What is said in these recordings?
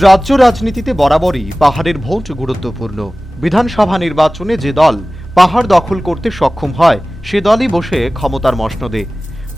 রাজ্য রাজনীতিতে বরাবরই পাহাড়ের ভোট গুরুত্বপূর্ণ। বিধানসভা নির্বাচনে যে দল পাহাড় দখল করতে সক্ষম হয়, সে দলই বসে ক্ষমতার মসনদে।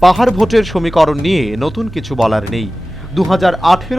পাহাড় ভোটের সমীকরণ নিয়ে নতুন কিছু বলার নেই। দু হাজার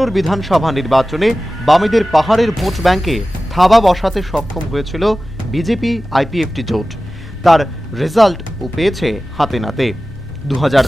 বিধানসভা নির্বাচনে বামেদের পাহাড়ের ভোট ব্যাংকে থাবা বসাতে সক্ষম হয়েছিল বিজেপি আইপিএফটি জোট। তার রেজাল্টও পেয়েছে হাতে নাতে। দু হাজার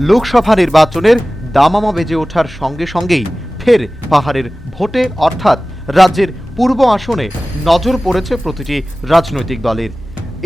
লোকসভা নির্বাচনের দামামা বেজে ওঠার সঙ্গে সঙ্গেই ফের পাহাড়ের ভোটে, অর্থাৎ রাজ্যের পূর্ব আসনে নজর পড়েছে প্রতিটি রাজনৈতিক দলের।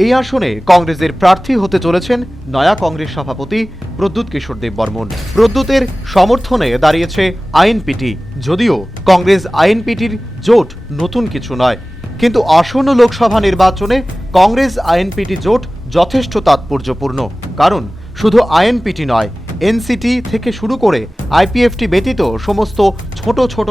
এই আসনে কংগ্রেসের প্রার্থী হতে চলেছেন নয়া কংগ্রেস সভাপতি প্রদ্যুৎ কিশোর দেব বর্মন। প্রদ্যুতের সমর্থনে দাঁড়িয়েছে আইএনপিটি যদিও কংগ্রেস আইএনপিটির জোট নতুন কিছু নয়। কিন্তু আসন্ন লোকসভা নির্বাচনে কংগ্রেস আইএনপিটি জোট যথেষ্ট তাৎপর্যপূর্ণ, কারণ শুধু আইএনপিটি নয় এনসিটি থেকে শুরু করে আইপিএফটি ব্যতীত সমস্ত ছোট ছোট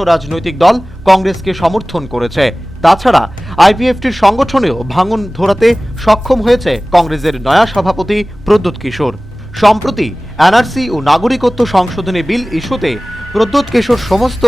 রাজনৈতিক দল কংগ্রেসকে সমর্থন করেছে। তাছাড়া আইপিএফটির সংগঠনেও ভাঙন ধরাতে সক্ষম হয়েছে কংগ্রেসের নয়া সভাপতি প্রদ্যুৎ কিশোর। সম্প্রতি এনআরসি ও নাগরিকত্ব সংশোধনী বিল ইস্যুতে প্রদ্যুৎ কিশোর সমস্ত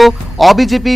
অবিজেপি,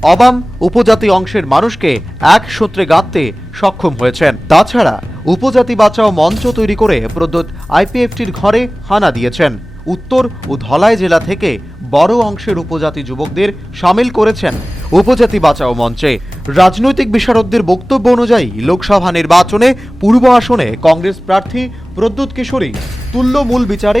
অবাম উপজাতি অংশের মানুষকে এক সূত্রে গাঁথতে সক্ষম হয়েছেন। তাছাড়া উপজাতি বাঁচাও মঞ্চ তৈরি করে প্রদ্যুৎ আইপিএফটির ঘরে হানা দিয়েছেন। উত্তর ও ধলাই জেলা থেকে বড় অংশের উপজাতি যুবকদের সামিল করেছেন উপজাতি বাঁচাও মঞ্চে। রাজনৈতিক বিশারদদের বক্তব্য অনুযায়ী লোকসভা নির্বাচনে পূর্ব আসনে কংগ্রেস প্রার্থী প্রদ্যুৎ কিশোরী তুল্য মূল বিচারে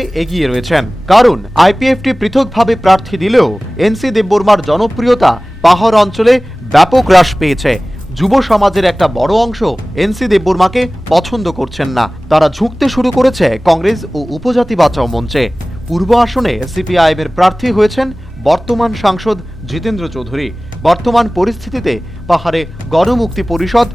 এগিয়ে রয়েছেন। কারণ আইপিএফটি পৃথকভাবে প্রার্থী দিলেও এনসি দেববর্মার জনপ্রিয়তা পাহাড় অঞ্চলে ব্যাপক হ্রাস পেয়েছে। যুব সমাজের একটা বড় অংশ এনসি দেববর্মাকে পছন্দ করছেন না। তারা ঝুঁকতে শুরু করেছে কংগ্রেস ও উপজাতি বাঁচাও মঞ্চে। পূর্ব আসনে সিপিআইএম এর প্রার্থী হয়েছেন বর্তমান সাংসদ জিতেন্দ্র চৌধুরী। বর্তমান পরিস্থিতিতে পাহাড়ে গণমুক্তি পরিষদ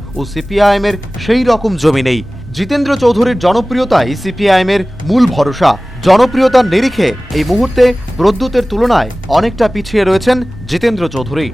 ও সিপিআইএম এর সেই রকম জমি নেই। জিতেন্দ্র চৌধুরীর জনপ্রিয়তাই সিপিআইএম এর মূল ভরসা। জনপ্রিয়তার নিরিখে এই মুহূর্তে প্রদ্যুতের তুলনায় অনেকটা পিছিয়ে রয়েছেন জিতেন্দ্র চৌধুরী।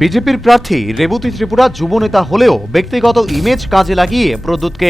বিজেপির প্রার্থী রেবতী ত্রিপুরা যুবনেতা হলেও ব্যক্তিগত ইমেজ কাজে লাগিয়ে প্রদ্যুৎকে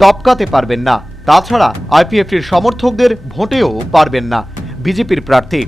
টপকাতে পারবেন না। তাছাড়া আইপিএফটির সমর্থকদের ভোটেও পারবেন না বিজেপির প্রার্থী।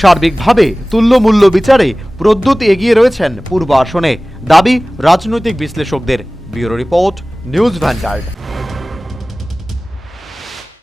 সার্বিকভাবে তুল্যমূল্য বিচারে প্রদ্যুৎ এগিয়ে রয়েছেন পূর্ব আসনে। দাবি রাজনৈতিক বিশ্লেষকদের। Bureau report, news Vanguard.